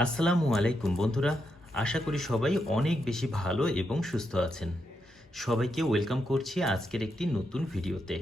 আসসালামু আলাইকুম বন্ধুরা, আশা করি সবাই অনেক বেশি ভালো এবং সুস্থ আছেন। সবাইকে ওয়েলকাম করছি আজকের একটি নতুন ভিডিওতে।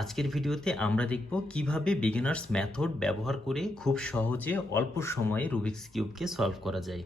আজকের ভিডিওতে আমরা দেখব কীভাবে বিগিনার্স মেথড ব্যবহার করে খুব সহজে অল্প সময়ে রুবিক্স কিউবকে সলভ করা যায়।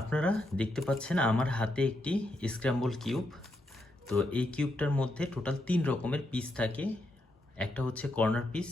আপনারা দেখতে পাচ্ছেন আমার হাতে একটি স্ক্র্যাম্বল কিউব। তো এই কিউবটার মধ্যে টোটাল তিন রকমের পিস থাকে। একটা হচ্ছে কর্নার পিস,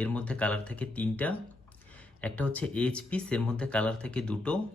এর মধ্যে কালার থাকে তিনটা। একটা হচ্ছে এইচ পিস এর মধ্যে কালার থাকে দুটো।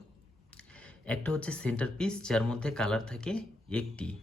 একটা হচ্ছে সেন্টার পিস যার মধ্যে কালার থাকে একটি।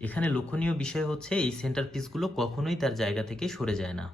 এখানে লক্ষণীয় বিষয় হচ্ছে এই সেন্টার পিসগুলো কখনোই তার জায়গা থেকে সরে যায় না।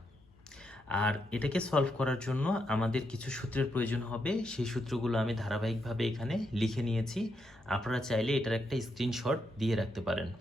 আর এটাকে সলভ করার জন্য আমাদের কিছু সূত্রের প্রয়োজন হবে। সেই সূত্রগুলো আমি ধারাবাহিকভাবে এখানে লিখে নিয়েছি। আপনারা চাইলে এটার একটা স্ক্রিনশট দিয়ে রাখতে পারেন।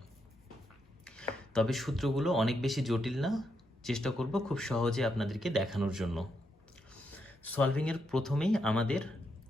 তবে সূত্রগুলো অনেক বেশি জটিল না। চেষ্টা করব খুব সহজে আপনাদেরকে দেখানোর জন্য। সলভিংয়ের প্রথমেই আমাদের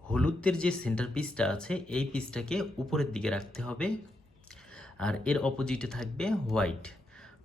হলুদের যে সেন্টার পিসটা আছে, এই পিসটাকে উপরের দিকে রাখতে হবে। আর এর অপোজিটে থাকবে হোয়াইট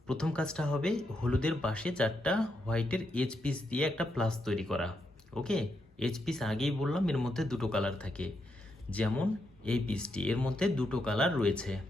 প্রথম কাজটা হবে হলুদের পাশে চারটা হোয়াইটের এজ পিস দিয়ে একটা প্লাস তৈরি করা। ওকে? এজ পিস আগেই বললাম, এর মধ্যে দুটো কালার থাকে। যেমন এই পিসটি এর মধ্যে দুটো কালার রয়েছে।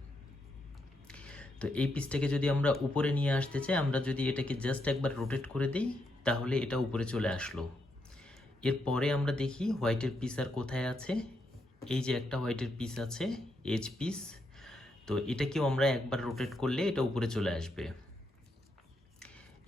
তো এই পিসটাকে যদি আমরা উপরে নিয়ে আসতে চাই, আমরা যদি এটাকে জাস্ট একবার রোটেট করে দিই, তাহলে এটা উপরে চলে আসলো। এরপরে আমরা দেখি হোয়াইটের পিস আর কোথায় আছে। এই যে একটা হোয়াইটের পিস আছে এজ পিস তো এটাকেও আমরা একবার রোটেট করলে এটা উপরে চলে আসবে।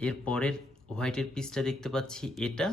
এর পরের হোয়াইটের পিসটা দেখতে পাচ্ছি এটা।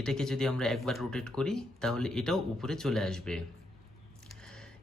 এটাকে যদি আমরা একবার রোটেট করি, তাহলে এটাও উপরে চলে আসবে।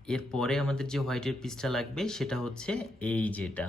এরপরে আমাদের যে হোয়াইটের পিসটা লাগবে, সেটা হচ্ছে এই যেটা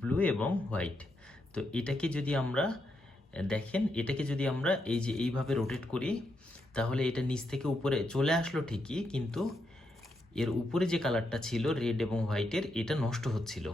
ব্লু এবং হোয়াইট তো এটাকে যদি আমরা দেখেন, এটাকে যদি আমরা এই যে এইভাবে রোটেট করি তাহলে এটা নিচ থেকে উপরে চলে আসলো ঠিকই, কিন্তু এর উপরে যে কালারটা ছিল, রেড এবং হোয়াইটের, এটা নষ্ট হচ্ছিল।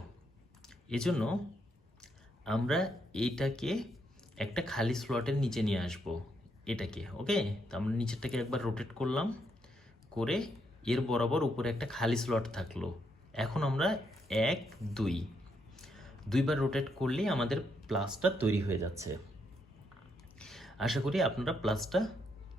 এজন্য আমরা এইটাকে একটা খালি স্লটের নিচে নিয়ে আসব, এটাকে, ওকে? তো আমরা নিচেরটাকে একবার রোটেট করলাম, করে এর বরাবর উপরে একটা খালি স্লট থাকল। এখন আমরা এক, দুই, দুইবার রোটেট করলেই আমাদের প্লাসটা তৈরি হয়ে যাচ্ছে। আশা করি আপনারা প্লাসটা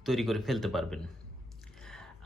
তৈরি করে ফেলতে পারবেন।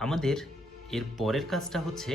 আমাদের এর পরের কাজটা হচ্ছে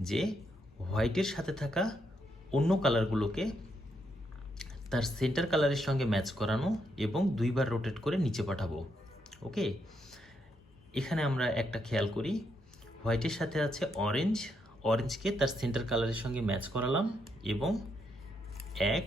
যে হোয়াইটের সাথে থাকা অন্য কালারগুলোকে তার সেন্টার কালারের সঙ্গে ম্যাচ করানো এবং দুইবার রোটেট করে নিচে পাঠাবো। ওকে এখানে আমরা একটা খেয়াল করি হোয়াইটের সাথে আছে অরেঞ্জ অরেঞ্জকে তার সেন্টার কালারের সঙ্গে ম্যাচ করালাম এবং এক,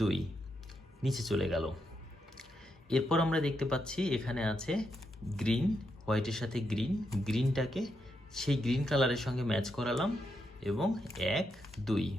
দুই, নিচে চলে গেল। এরপর আমরা দেখতে পাচ্ছি এখানে আছে গ্রিন হোয়াইটের সাথে গ্রিন গ্রিনটাকে সেই গ্রিন কালারের সঙ্গে ম্যাচ করালাম এবং এক, দুই।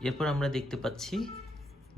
এরপর আমরা দেখতে পাচ্ছি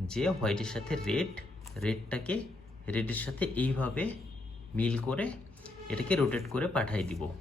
যে হোয়াইটের সাথে রেড রেডটাকে রেডের সাথে এইভাবে মিল করে এটাকে রোটেট করে পাঠাই দিব।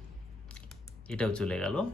এটাও চলে গেল।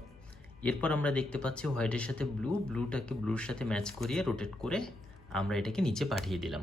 এরপর আমরা দেখতে পাচ্ছি হোয়াইটের সাথে ব্লু ব্লুটাকে ব্লুর সাথে ম্যাচ করিয়ে রোটেট করে আমরা এটাকে নিচে পাঠিয়ে দিলাম।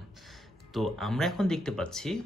তো আমরা এখন দেখতে পাচ্ছি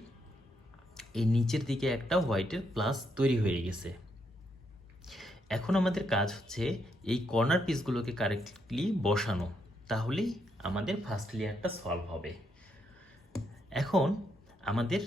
এই নিচের দিকে একটা হোয়াইটের প্লাস তৈরি হয়ে গেছে। এখন আমাদের কাজ হচ্ছে এই কর্নার পিসগুলোকে কারেক্টলি বসানো। তাহলেই আমাদের ফার্স্ট লেয়ারটা সলভ হবে। এখন আমাদের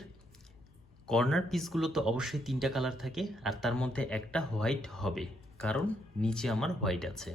কর্নার পিসগুলো তো অবশ্যই তিনটা কালার থাকে, আর তার মধ্যে একটা হোয়াইট হবে, কারণ নিচে আমার হোয়াইট আছে।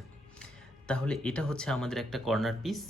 তাহলে এটা হচ্ছে আমাদের একটা কর্নার পিস।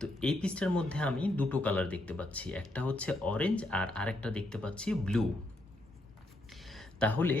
তো এই পিসটার মধ্যে আমি দুটো কালার দেখতে পাচ্ছি। একটা হচ্ছে অরেঞ্জ আর আরেকটা দেখতে পাচ্ছি ব্লু তাহলে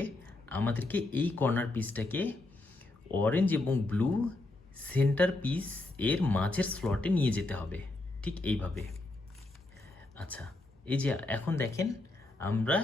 আমাদেরকে এই কর্নার পিসটাকে অরেঞ্জ এবং ব্লু সেন্টার পিস এর মাঝের স্লটে নিয়ে যেতে হবে। ঠিক এইভাবে। আচ্ছা এই যে এখন দেখেন আমরা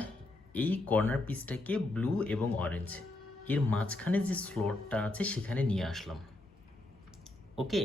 এই কর্নার পিসটাকে ব্লু এবং অরেঞ্জ এর মাঝখানে যে স্লটটা আছে সেখানে নিয়ে আসলাম। ওকে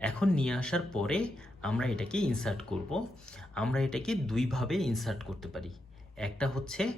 এখন নিয়ে আসার পরে আমরা এটাকে ইনসার্ট করব। আমরা এটাকে দুইভাবে ইনসার্ট করতে পারি। একটা হচ্ছে,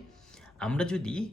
আমরা যদি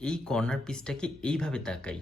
এই কর্নার পিসটাকে এইভাবে তাকাই,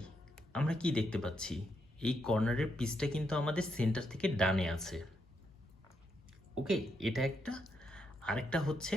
আমরা কি দেখতে পাচ্ছি? এই কর্নারের পিসটা কিন্তু আমাদের সেন্টার থেকে ডানে আছে। ওকে, এটা একটা। আরেকটা হচ্ছে,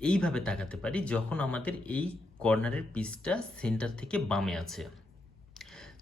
এইভাবে তাকাতে পারি যখন আমাদের এই কর্নারের পিসটা সেন্টার থেকে বামে আছে।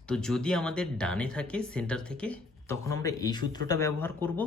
তো যদি আমাদের ডানে থাকে সেন্টার থেকে তখন আমরা এই সূত্রটা ব্যবহার করব।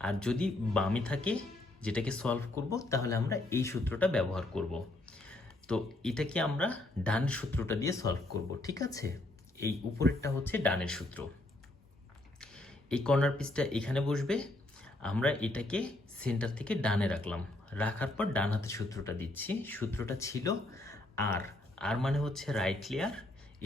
আর যদি বামে থাকে, যেটাকে সলভ করব, তাহলে আমরা এই সূত্রটা ব্যবহার করব। তো এটাকে আমরা ডানের সূত্রটা দিয়ে সলভ করব, ঠিক আছে? এই উপরেরটা হচ্ছে ডানের সূত্র। এই কর্নার পিসটা এখানে বসবে। আমরা এটাকে সেন্টার থেকে ডানে রাখলাম। রাখার পর ডান হাতে সূত্রটা দিচ্ছি। সূত্রটা ছিল আর আর মানে হচ্ছে রাইট লেয়ার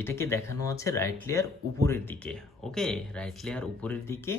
এটাকে দেখানো আছে রাইট লেয়ার উপরের দিকে ওকে রাইট লেয়ার উপরের দিকে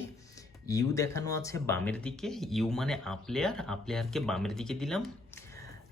ইউ দেখানো আছে বামের দিকে ইউ মানে আপ লেয়ার আপ লেয়ারকে বামের দিকে দিলাম।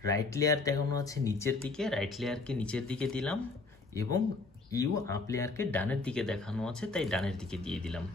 রাইট লেয়ার দেখানো আছে নিচের দিকে রাইট লেয়ারকে নিচের দিকে দিলাম এবং ইউ আপ লেয়ারকে ডানের দিকে দেখানো আছে, তাই ডানের দিকে দিয়ে দিলাম।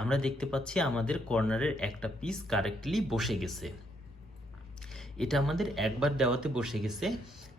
আমরা দেখতে পাচ্ছি আমাদের কর্নারের একটা পিস কারেক্টলি বসে গেছে। এটা আমাদের একবার দেওয়াতে বসে গেছে।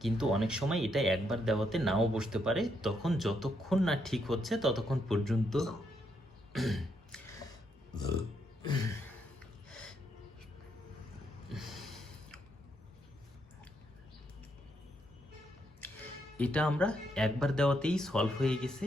কিন্তু অনেক সময় এটা একবার দেওয়াতে নাও বসতে পারে, তখন যতক্ষণ না ঠিক হচ্ছে ততক্ষণ পর্যন্ত এটা আমরা একবার দেওয়াতেই সলভ হয়ে গেছে।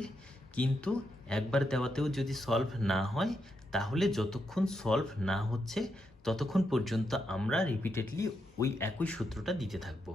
কিন্তু একবার দেওয়াতেও যদি সলভ না হয়, তাহলে যতক্ষণ সলভ না হচ্ছে, ততক্ষণ পর্যন্ত আমরা রিপিটেডলি ওই একই সূত্রটা দিতে থাকব।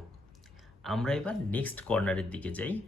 আমরা এবার নেক্সট কর্নারের দিকে যাই।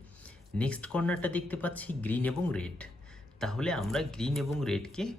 নেক্সট কর্নারটা দেখতে পাচ্ছি গ্রিন এবং রেড তাহলে আমরা গ্রিন এবং রেডকে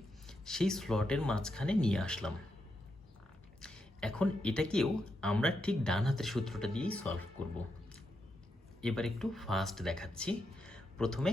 সেই স্লটের মাঝখানে নিয়ে আসলাম। এখন এটাকেও আমরা ঠিক ডান হাতের সূত্রটা দিয়েই সলভ করব। এবার একটু ফাস্ট দেখাচ্ছি। প্রথমে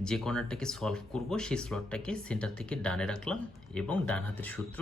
যে কর্নারটাকে সলভ করব, সেই স্লটটাকে সেন্টার থেকে ডানে রাখলাম এবং ডান হাতের সূত্র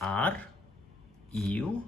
R U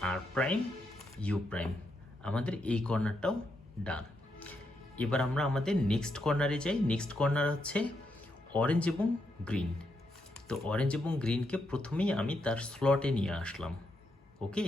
R prime U prime আমাদের এই কর্নারটাও ডান। এবার আমরা আমাদের নেক্সট কর্নারে যাই। নেক্সট কর্নার হচ্ছে অরেঞ্জ এবং গ্রিন তো অরেঞ্জ এবং গ্রিনকে প্রথমেই আমি তার স্লটে নিয়ে আসলাম। ওকে?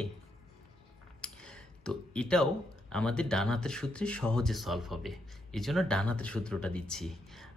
তো এটাও আমাদের ডান হাতের সূত্রে সহজে সলভ হবে। এই জন্য ডান হাতের সূত্রটা দিচ্ছি।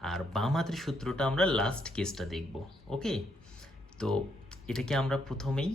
আর বাম হাতের সূত্রটা আমরা লাস্ট কেসটা দেখব। ওকে? তো এটাকে আমরা প্রথমেই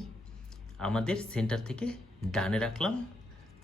আমাদের সেন্টার থেকে ডানে রাখলাম।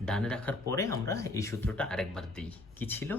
ডানে রাখার পরে আমরা এই সূত্রটা আরেকবার দিই। কি ছিল?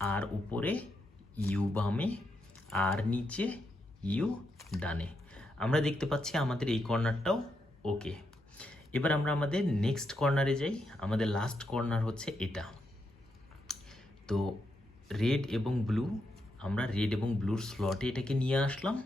আর উপরে ইউ বামে, আর নিচে ইউ ডানে। আমরা দেখতে পাচ্ছি আমাদের এই কর্নারটাও ওকে। এবার আমরা আমাদের নেক্সট কর্নারে যাই। আমাদের লাস্ট কর্নার হচ্ছে এটা। তো রেড এবং ব্লু, আমরা রেড এবং ব্লুর স্লটে এটাকে নিয়ে আসলাম।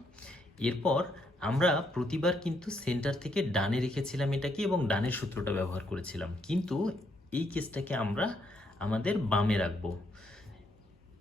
এরপর আমরা প্রতিবার কিন্তু সেন্টার থেকে ডানে রেখেছিলাম এটাকে এবং ডানের সূত্রটা ব্যবহার করেছিলাম। কিন্তু এই কেসটাকে আমরা আমাদের বামে রাখব।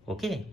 ওকে?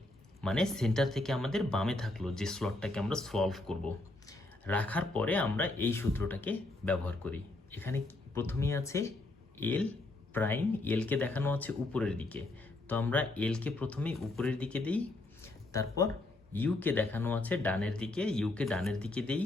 মানে সেন্টার থেকে আমাদের বামে থাকল যে স্লটটাকে আমরা সলভ করব। রাখার পরে আমরা এই সূত্রটাকে ব্যবহার করি। এখানে প্রথমেই আছে এল প্রাইম এলকে দেখানো আছে উপরের দিকে। তো আমরা এলকে প্রথমেই উপরের দিকে দিই, তারপর ইউকে দেখানো আছে ডানের দিকে ইউকে ডানের দিকে দেই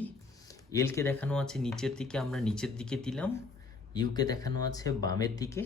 এলকে দেখানো আছে নিচের দিকে, আমরা নিচের দিকে দিলাম ইউকে দেখানো আছে বামের দিকে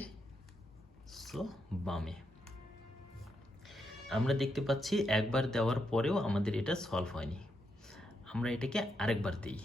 সো বামে। আমরা দেখতে পাচ্ছি একবার দেওয়ার পরেও আমাদের এটা সলভ হয়নি। আমরা এটাকে আরেকবার দিই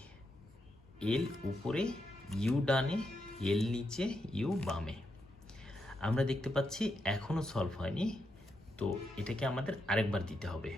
এল উপরে ইউ ডানে এল নিচে ইউ বামে। আমরা দেখতে পাচ্ছি এখনও সলভ হয়নি, তো এটাকে আমাদের আরেকবার দিতে হবে।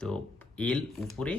তো এল উপরে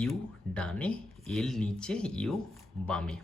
ইউ ডানে এল নিচে ইউ বামে।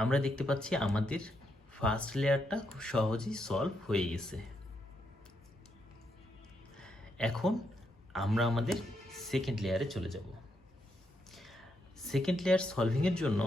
আমরা দেখতে পাচ্ছি আমাদের ফার্স্ট লেয়ারটা খুব সহজেই সলভ হয়ে গেছে। এখন আমরা আমাদের সেকেন্ড লেয়ারে চলে যাব। সেকেন্ড লেয়ার সলভিংয়ের জন্য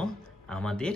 আমাদের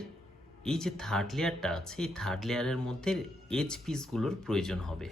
এই যে থার্ড লেয়ারটা আছে, এই থার্ড লেয়ারের মধ্যে এজ পিসগুলোর প্রয়োজন হবে।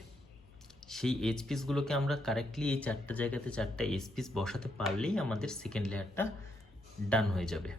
সেই এজ পিসগুলোকে আমরা কারেক্টলি এই চারটা জায়গাতে চারটা এজ পিস বসাতে পারলেই আমাদের সেকেন্ড লেয়ারটা ডান হয়ে যাবে।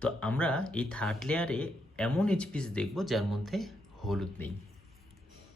তো আমরা এই থার্ড লেয়ারে এমন এজ পিস দেখব যার মধ্যে হলুদ নেই।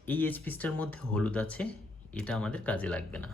এই এজ পিসটার মধ্যে হলুদ আছে, এটা আমাদের কাজে লাগবে না।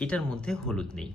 এটার মধ্যে হলুদ নেই।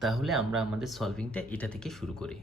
তাহলে আমরা আমাদের সলভিংটা এটা থেকে শুরু করি।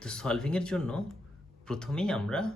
তো সলভিংয়ের জন্য প্রথমেই আমরা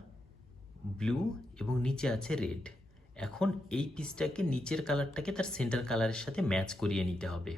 ব্লু এবং নিচে আছে রেড। এখন এই পিসটাকে নিচের কালারটাকে তার সেন্টার কালারের সাথে ম্যাচ করিয়ে নিতে হবে।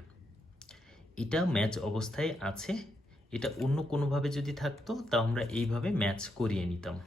এটা ম্যাচ অবস্থায় আছে। এটা অন্য কোনোভাবে যদি থাকতো, তা আমরা এইভাবে ম্যাচ করিয়ে নিতাম।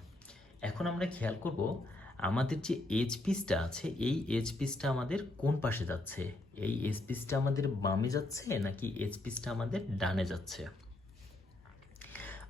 এখন আমরা খেয়াল করব, আমাদের যে এজ পিসটা আছে, এই এজ পিসটা আমাদের কোন পাশে যাচ্ছে? এই এজ পিসটা আমাদের বামে যাচ্ছে, নাকি এজ পিসটা আমাদের ডানে যাচ্ছে?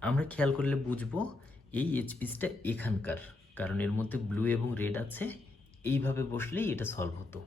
আমরা খেয়াল করলে বুঝব, এই এইচ পিসটা এখানকার। কারণ এর মধ্যে ব্লু এবং রেড আছে, এইভাবে বসলেই এটা সলভ হতো।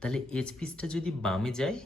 তাহলে এইচ পিসটা যদি বামে যায়,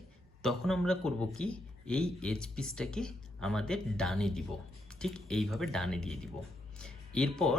তখন আমরা করব কি? এই এইচ পিসটাকে আমাদের ডানে দিব। ঠিক এইভাবে ডানে দিয়ে দিব। এরপর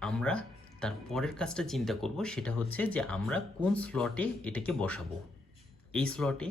আমরা তার পরের কাজটা চিন্তা করব, সেটা হচ্ছে যে আমরা কোন স্লটে এটাকে বসাবো। এই স্লটে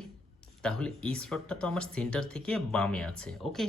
তাহলে এই স্লটটা তো আমার সেন্টার থেকে বামে আছে ওকে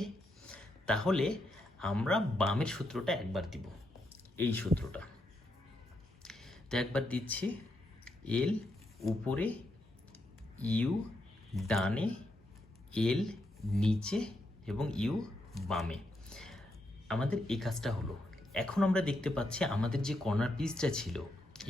তাহলে আমরা বামের সূত্রটা একবার দিব। এই সূত্রটা। তো একবার দিচ্ছি এল উপরে ইউ ডানে এল নিচে এবং ইউ বামে। আমাদের এই কাজটা হলো। এখন আমরা দেখতে পাচ্ছি আমাদের যে কর্নার পিসটা ছিল,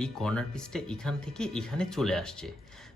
এই কর্নার পিসটা এখান থেকে এখানে চলে আসছে।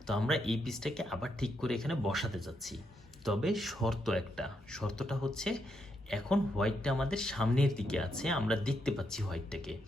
তো আমরা এই পিসটাকে আবার ঠিক করে এখানে বসাতে যাচ্ছি। তবে শর্ত একটা, শর্তটা হচ্ছে এখন হোয়াইটটা আমাদের সামনের দিকে আছে, আমরা দেখতে পাচ্ছি হোয়াইটটাকে।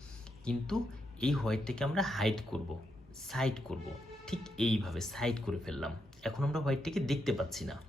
কিন্তু এই হোয়াইটটাকে আমরা হাইড করব, সাইড করব। ঠিক এইভাবে সাইড করে ফেললাম। এখন আমরা হোয়াইটটাকে দেখতে পাচ্ছি না।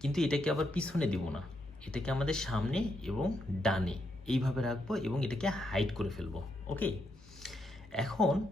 কিন্তু এটাকে আবার পিছনে দিব না। এটাকে আমাদের সামনে এবং ডানে এইভাবে রাখব এবং এটাকে হাইড করে ফেলব। ওকে? এখন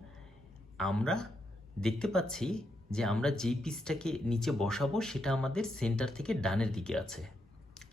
আমরা দেখতে পাচ্ছি যে আমরা যেই পিসটাকে নিচে বসাবো, সেটা আমাদের সেন্টার থেকে ডানের দিকে আছে।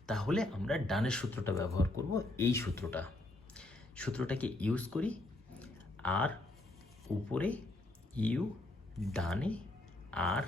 তাহলে আমরা ডানের সূত্রটা ব্যবহার করব, এই সূত্রটা। সূত্রটাকে ইউজ করি, আর উপরে ইউ ডানে, আর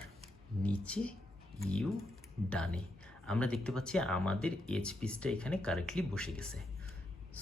নিচে ইউ ডানে। আমরা দেখতে পাচ্ছি আমাদের এইচ পিসটা এখানে কারেক্টলি বসে গেছে।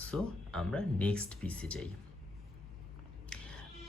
সো আমরা নেক্সট পিসে যাই।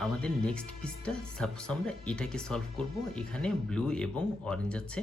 আমাদের নেক্সট পিসটা সাপোজ আমরা এটাকে সলভ করব, এখানে ব্লু এবং অরেঞ্জ আছে।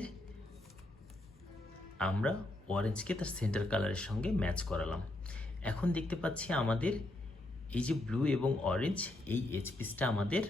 আমরা অরেঞ্জকে তার সেন্টার কালারের সঙ্গে ম্যাচ করালাম। এখন দেখতে পাচ্ছি আমাদের এই যে ব্লু এবং অরেঞ্জ এই এইচ পিসটা আমাদের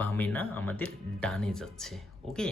বামে না, আমাদের ডানে যাচ্ছে ওকে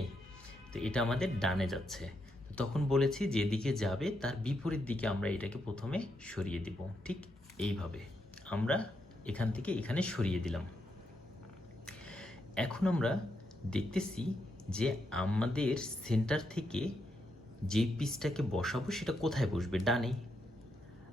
তো এটা আমাদের ডানে যাচ্ছে। তখন বলেছি যেদিকে যাবে, তার বিপরীত দিকে আমরা এটাকে প্রথমে সরিয়ে দিব, ঠিক এইভাবে। আমরা এখান থেকে এখানে সরিয়ে দিলাম। এখন আমরা দেখতেছি যে আমাদের সেন্টার থেকে যে পিসটাকে বসাবো সেটা কোথায় বসবে? ডানে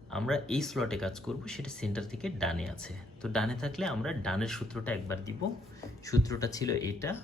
আমরা এই স্লটে কাজ করব, সেটা সেন্টার থেকে ডানে আছে। তো ডানে থাকলে আমরা ডানের সূত্রটা একবার দিব। সূত্রটা ছিল এটা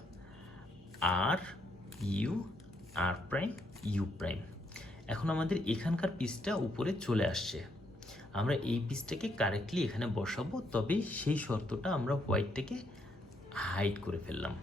R U R prime U prime এখন আমাদের এখানকার পিসটা উপরে চলে আসছে। আমরা এই পিসটাকে কারেক্টলি এখানে বসাবো, তবে সেই শর্তটা আমরা হোয়াইটটাকে হাইড করে ফেললাম।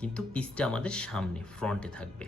কিন্তু পিসটা আমাদের সামনে ফ্রন্টে থাকবে।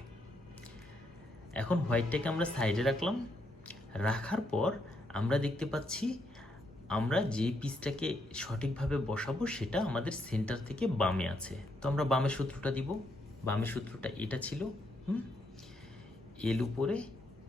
এখন হোয়াইটটাকে আমরা সাইডে রাখলাম। রাখার পর আমরা দেখতে পাচ্ছি আমরা যে পিসটাকে সঠিকভাবে বসাবো সেটা আমাদের সেন্টার থেকে বামে আছে। তো আমরা বামের সূত্রটা দিব। বামের সূত্রটা এটা ছিল, হুম? এল উপরে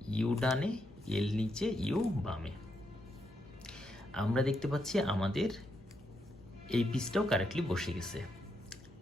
ইউ ডানে এল নিচে ইউ বামে। আমরা দেখতে পাচ্ছি আমাদের এই পিসটাও কারেক্টলি বসে গেছে।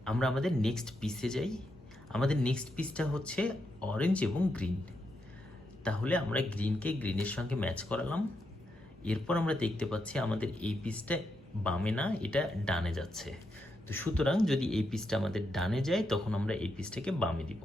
আমরা আমাদের নেক্সট পিসে যাই। আমাদের নেক্সট পিসটা হচ্ছে অরেঞ্জ এবং গ্রিন তাহলে আমরা গ্রিনকে গ্রিনের সঙ্গে ম্যাচ করালাম। এরপর আমরা দেখতে পাচ্ছি আমাদের এই পিসটা বামে না, এটা ডানে যাচ্ছে। তো সুতরাং যদি এই পিসটা আমাদের ডানে যায়, তখন আমরা এই পিসটাকে বামে দিব।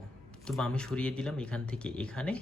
তো বামে সরিয়ে দিলাম এখান থেকে এখানে।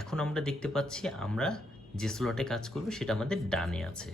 এখন আমরা দেখতে পাচ্ছি আমরা যে স্লটে কাজ করব, সেটা আমাদের ডানে আছে।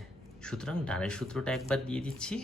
সুতরাং ডানের সূত্রটা একবার দিয়ে দিচ্ছি।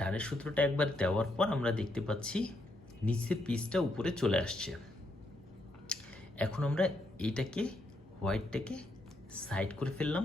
ডানের সূত্রটা একবার দেওয়ার পর আমরা দেখতে পাচ্ছি নিচের পিসটা উপরে চলে আসছে। এখন আমরা এইটাকে হোয়াইটটাকে সাইড করে ফেললাম।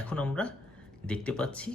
এখন আমরা দেখতে পাচ্ছি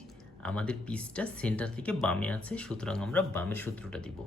আমাদের পিসটা সেন্টার থেকে বামে আছে, সুতরাং আমরা বামের সূত্রটা দিব।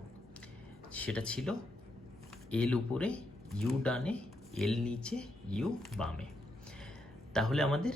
সেটা ছিল এল উপরে ইউ ডানে এল নিচে ইউ বামে। তাহলে আমাদের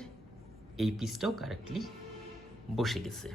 এই পিসটাও কারেক্টলি বসে গেছে।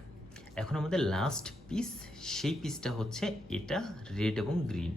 এখন আমাদের লাস্ট পিস সেই পিসটা হচ্ছে এটা রেড এবং গ্রিন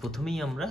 প্রথমেই আমরা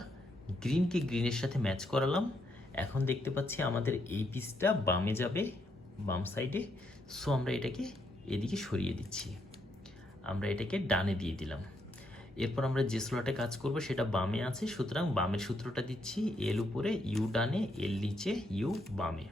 গ্রিনকে গ্রিনের সাথে ম্যাচ করালাম। এখন দেখতে পাচ্ছি আমাদের এই পিসটা বামে যাবে, বাম সাইডে সো আমরা এটাকে এদিকে সরিয়ে দিচ্ছি। আমরা এটাকে ডানে দিয়ে দিলাম। এরপর আমরা যে স্লটে কাজ করব, সেটা বামে আছে। সুতরাং বামের সূত্রটা দিচ্ছি এল উপরে ইউ ডানে এল নিচে ইউ বামে।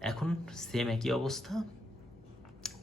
এখন সেম একই অবস্থা।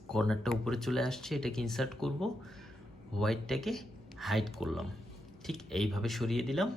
কর্নারটা উপরে চলে আসছে, এটাকে ইনসার্ট করব। হোয়াইটটাকে হাইড করলাম। ঠিক এইভাবে সরিয়ে দিলাম।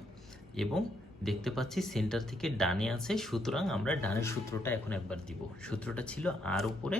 এবং দেখতে পাচ্ছি সেন্টার থেকে ডানে আছে, সুতরাং আমরা ডানের সূত্রটা এখন একবার দিব। সূত্রটা ছিল আর উপরে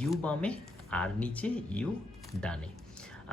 ইউ বামে, আর নিচে ইউ ডানে।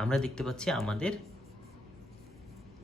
আমরা দেখতে পাচ্ছি আমাদের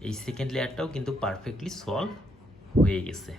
এই সেকেন্ড লেয়ারটাও কিন্তু পারফেক্টলি সলভ হয়ে গেছে।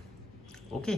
ওকে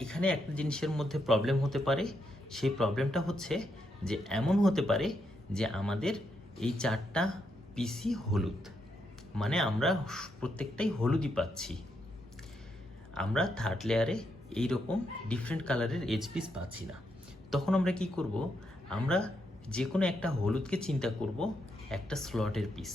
এখানে একটা জিনিসের মধ্যে প্রবলেম হতে পারে। সেই প্রবলেমটা হচ্ছে যে, এমন হতে পারে যে আমাদের এই চারটা পিসি হলুদ। মানে আমরা প্রত্যেকটাই হলুদই পাচ্ছি। আমরা থার্ড লেয়ারে এই রকম ডিফারেন্ট কালারের এজ পিস পাচ্ছি না। তখন আমরা কি করব? আমরা যে কোনো একটা হলুদকে চিন্তা করব একটা স্লটের পিস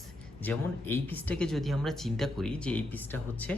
যেমন এই পিসটাকে যদি আমরা চিন্তা করি যে এই পিসটা হচ্ছে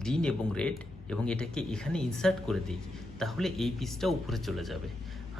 গ্রিন এবং রেড এবং এটাকে এখানে ইনসার্ট করে দিই, তাহলে এই পিসটা উপরে চলে যাবে।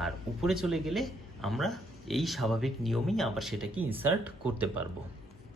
আর উপরে চলে গেলে আমরা এই স্বাভাবিক নিয়মেই আবার সেটাকে ইনসার্ট করতে পারব।